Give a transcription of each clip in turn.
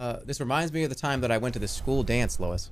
Uh, this reminds me of the time that I went to the school dance, Lois.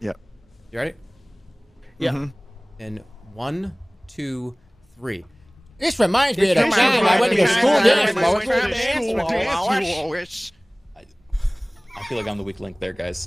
Yeah. You ready? Yeah. Mhm. In one, two, three. This reminds me of the time I went to the school dance. Lois. I feel like I'm the weak link there, guys.